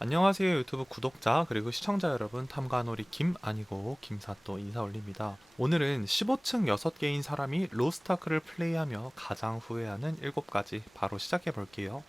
안녕하세요 유튜브 구독자 그리고 시청자 여러분 탐관오리 김 아니고 김사또 인사 올립니다. 오늘은 15층 6개인 사람이 로스타크를 플레이하며 가장 후회하는 7가지 바로 시작해 볼게요.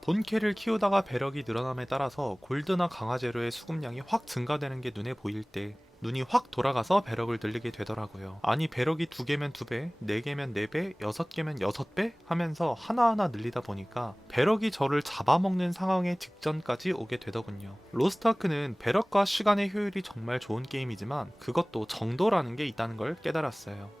본캐를 키우다가 배럭이 늘어남에 따라서 골드나 강화재료의 수급량이 확 증가되는 게 눈에 보일 때 눈이 확 돌아가서 배럭을 늘리게 되더라고요. 아니 배럭이 두 개면 두 배, 네 개면 네 배, 여섯 개면 여섯 배 하면서 하나하나 늘리다 보니까 배럭이 저를 잡아먹는 상황의 직전까지 오게 되더군요. 로스트아크는 배럭과 시간의 효율이 정말 좋은 게임이지만 그것도 정도라는 게 있다는 걸 깨달았어요.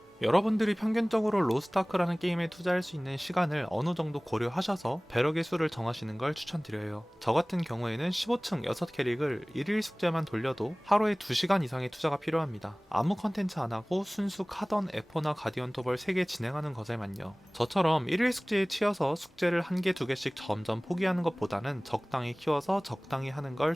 여러분들이 평균적으로 로스트아크라는 게임에 투자할 수 있는 시간을 어느 정도 고려하셔서 배럭의 수를 정하시는 걸 추천드려요. 저 같은 경우에는 15층 6캐릭을 1일 숙제만 돌려도 하루에 2시간 이상의 투자가 필요합니다. 아무 컨텐츠 안 하고 순수 카던 에포나 가디언 토벌 3개 진행하는 것에만요. 저처럼 1일 숙제에 치여서 숙제를 한 개, 두 개씩 점점 포기하는 것보다는 적당히 키워서 적당히 하는 걸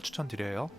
추천드려요.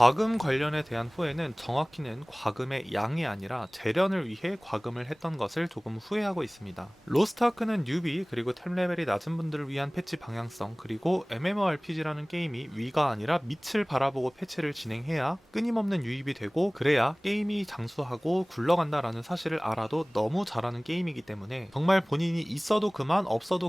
과금 관련에 대한 후회는 정확히는 과금의 양이 아니라 재련을 위해 과금을 했던 것을 조금 후회하고 있습니다. 로스트아크는 뉴비 그리고 템 레벨이 낮은 분들을 위한 패치 방향성 그리고 MMORPG라는 게임이 위가 아니라 밑을 바라보고 패치를 진행해야 끊임없는 유입이 되고 그래야 게임이 장수하고 굴러간다라는 사실을 알아도 너무 잘하는 게임이기 때문에 정말 본인이 있어도 그만 없어도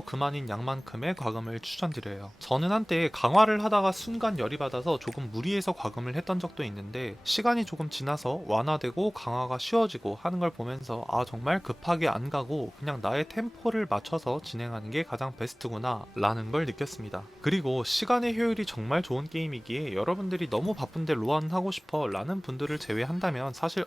그만인 양만큼의 과금을 추천드려요. 저는 한때 강화를 하다가 순간 열이 받아서 조금 무리해서 과금을 했던 적도 있는데 시간이 조금 지나서 완화되고 강화가 쉬워지고 하는 걸 보면서 아 정말 급하게 안 가고 그냥 나의 템포를 맞춰서 진행하는 게 가장 베스트구나 라는 걸 느꼈습니다. 그리고 시간의 효율이 정말 좋은 게임이기에 여러분들이 너무 바쁜데 로안 하고 싶어 라는 분들을 제외한다면 사실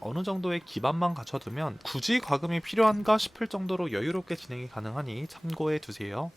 어느 정도의 기반만 갖춰두면 굳이 과금이 필요한가 싶을 정도로 여유롭게 진행이 가능하니 참고해 두세요.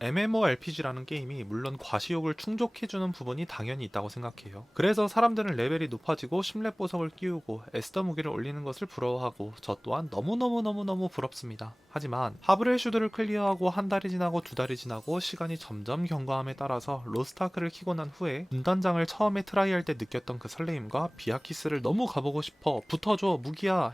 MMORPG라는 게임이 물론 과시욕을 충족해주는 부분이 당연히 있다고 생각해요. 그래서 사람들은 레벨이 높아지고 심렙 보석을 끼우고 에스더 무기를 올리는 것을 부러워하고 저 또한 너무너무너무너무 부럽습니다. 하지만 하브렐 슈드를 클리어하고 한 달이 지나고 두 달이 지나고 시간이 점점 경과함에 따라서 로스타크를 키고 난 후에 분단장을 처음에 트라이할 때 느꼈던 그 설레임과 비아키스를 너무 가보고 싶어 붙어줘 무기야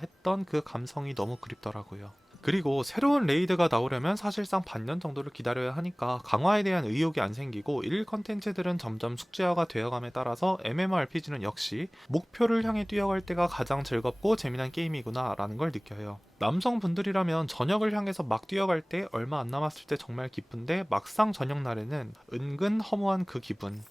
했던 그 감성이 너무 그립더라고요. 그리고 새로운 레이드가 나오려면 사실상 반년 정도를 기다려야 하니까 강화에 대한 의욕이 안 생기고 일 컨텐츠들은 점점 숙제화가 되어감에 따라서 MMORPG는 역시 목표를 향해 뛰어갈 때가 가장 즐겁고 재미난 게임이구나 라는 걸 느껴요. 남성분들이라면 저녁을 향해서 막 뛰어갈 때 얼마 안 남았을 때 정말 기쁜데 막상 저녁 날에는 은근 허무한 그 기분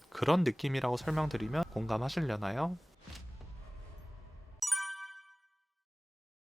그런 느낌이라고 설명드리면 공감하시려나요?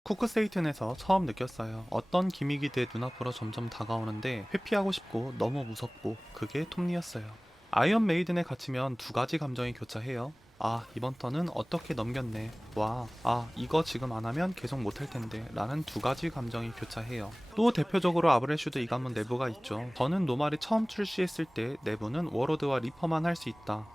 쿠크세이튼에서 처음 느꼈어요. 어떤 기믹이 내 눈앞으로 점점 다가오는데 회피하고 싶고 너무 무섭고 그게 톱니였어요. 아이언 메이든에 갇히면 두 가지 감정이 교차해요. 아 이번 턴은 어떻게 넘겼네. 와 아 이거 지금 안 하면 계속 못할 텐데 라는 두 가지 감정이 교차해요. 또 대표적으로 아브레슈드 이 가문 내부가 있죠. 저는 노말이 처음 출시했을 때 내부는 워로드와 리퍼만 할 수 있다.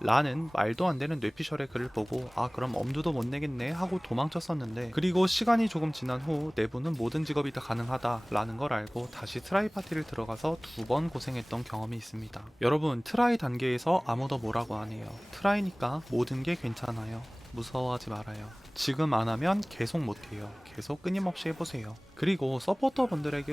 라는 말도 안 되는 뇌피셜의 글을 보고 아 그럼 엄두도 못 내겠네 하고 도망쳤었는데 그리고 시간이 조금 지난 후 내부는 모든 직업이 다 가능하다 라는 걸 알고 다시 트라이 파티를 들어가서 두 번 고생했던 경험이 있습니다. 여러분 트라이 단계에서 아무도 뭐라고 안 해요. 트라이니까 모든 게 괜찮아요 무서워하지 말아요. 지금 안 하면 계속 못해요. 계속 끊임없이 해보세요. 그리고 서포터 분들에게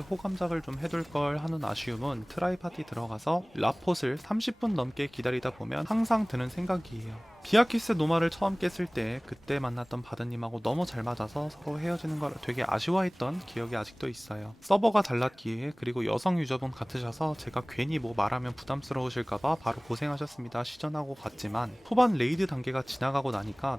호감작을 좀 해둘 걸 하는 아쉬움은 트라이 파티 들어가서 라폿을 30분 넘게 기다리다 보면 항상 드는 생각이에요. 비아키스 노마를 처음 깼을 때 그때 만났던 바드님하고 너무 잘 맞아서 서로 헤어지는 걸 되게 아쉬워했던 기억이 아직도 있어요. 서버가 달랐기에 그리고 여성 유저분 같으셔서 제가 괜히 뭐 말하면 부담스러우실까봐 바로 고생하셨습니다 시전하고 갔지만 후반 레이드 단계가 지나가고 나니까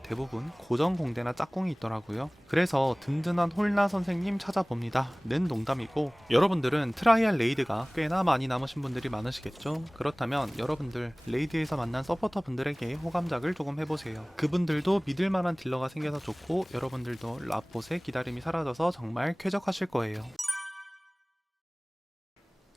대부분 고정 공대나 짝꿍이 있더라고요. 그래서 든든한 홀나 선생님 찾아봅니다. 는 농담이고 여러분들은 트라이얼 레이드가 꽤나 많이 남으신 분들이 많으시겠죠? 그렇다면 여러분들 레이드에서 만난 서포터 분들에게 호감작을 조금 해보세요. 그분들도 믿을 만한 딜러가 생겨서 좋고 여러분들도 라폿의 기다림이 사라져서 정말 쾌적하실 거예요.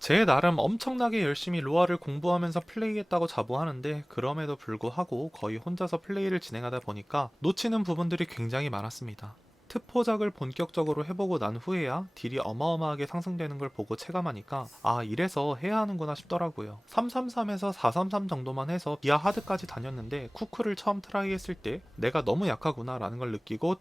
제 나름 엄청나게 열심히 로아를 공부하면서 플레이했다고 자부하는데 그럼에도 불구하고 거의 혼자서 플레이를 진행하다 보니까 놓치는 부분들이 굉장히 많았습니다. 특포작을 본격적으로 해보고 난 후에야 딜이 어마어마하게 상승되는 걸 보고 체감하니까 아 이래서 해야 하는구나 싶더라고요. 333에서 433 정도만 해서 비아 하드까지 다녔는데 쿠크를 처음 트라이 했을 때 내가 너무 약하구나 라는 걸 느끼고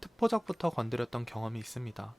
특포작부터 건드렸던 경험이 있습니다.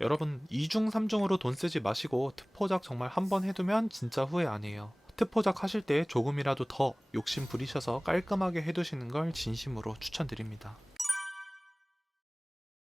여러분 2중 3중으로 돈 쓰지 마시고 특포작 정말 한 번 해두면 진짜 후회 안 해요. 특포작 하실 때 조금이라도 더 욕심 부리셔서 깔끔하게 해두시는 걸 진심으로 추천드립니다.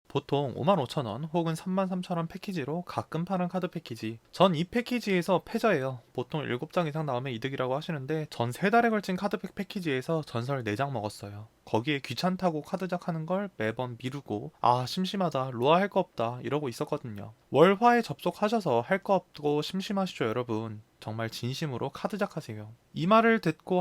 보통 55,000원 혹은 33,000원 패키지로 가끔 파는 카드 패키지. 전 이 패키지에서 패자예요. 보통 7장 이상 나오면 이득이라고 하시는데 전 3달에 걸친 카드팩 패키지에서 전설 4장 먹었어요. 거기에 귀찮다고 카드작 하는 걸 매번 미루고 아 심심하다 로아 할 거 없다 이러고 있었거든요. 월화에 접속하셔서 할 거 없고 심심하시죠 여러분. 정말 진심으로 카드작 하세요. 이 말을 듣고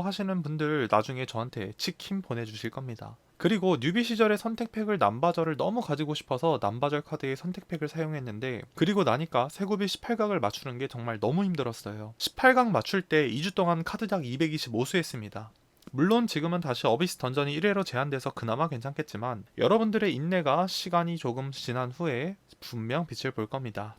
하시는 분들 나중에 저한테 치킨 보내주실 겁니다. 그리고 뉴비 시절에 선택팩을 남바절을 너무 가지고 싶어서 남바절 카드의 선택팩을 사용했는데 그리고 나니까 세구비 18각을 맞추는 게 정말 너무 힘들었어요. 18각 맞출 때 2주 동안 카드작 225수 했습니다. 물론 지금은 다시 어비스 던전이 1회로 제한돼서 그나마 괜찮겠지만 여러분들의 인내가 시간이 조금 지난 후에 분명 빛을 볼 겁니다.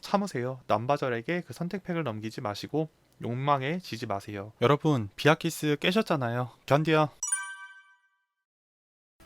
참으세요. 남바절에게 그 선택팩을 넘기지 마시고 욕망에 지지 마세요. 여러분 비아키스 깨셨잖아요. 견디요.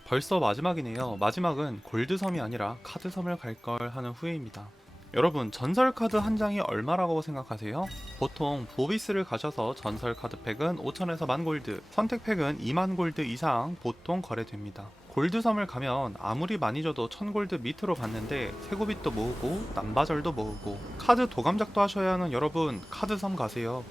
벌써 마지막이네요. 마지막은 골드섬이 아니라 카드섬을 갈 걸 하는 후회입니다. 여러분 전설 카드 한 장이 얼마라고 생각하세요? 보통 보비스를 가셔서 전설 카드 팩은 5천에서 만 골드, 선택 팩은 2만 골드 이상 보통 거래됩니다. 골드섬을 가면 아무리 많이 줘도 1000골드 밑으로 갔는데 세고빛도 모으고 남바절도 모으고 카드 도감작도 하셔야 하는 여러분 카드섬 가세요.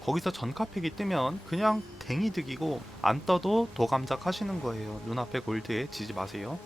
거기서 전카팩이 뜨면 그냥 댕이득이고 안 떠도 도감작 하시는 거예요. 눈앞에 골드에 지지 마세요.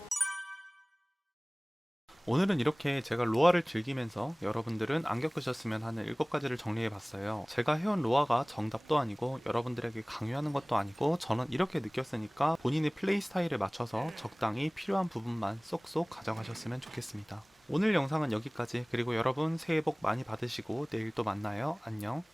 오늘은 이렇게 제가 로아를 즐기면서 여러분들은 안 겪으셨으면 하는 7가지를 정리해봤어요. 제가 해온 로아가 정답도 아니고 여러분들에게 강요하는 것도 아니고 저는 이렇게 느꼈으니까 본인의 플레이 스타일에 맞춰서 적당히 필요한 부분만 쏙쏙 가져가셨으면 좋겠습니다. 오늘 영상은 여기까지 그리고 여러분 새해 복 많이 받으시고 내일 또 만나요. 안녕.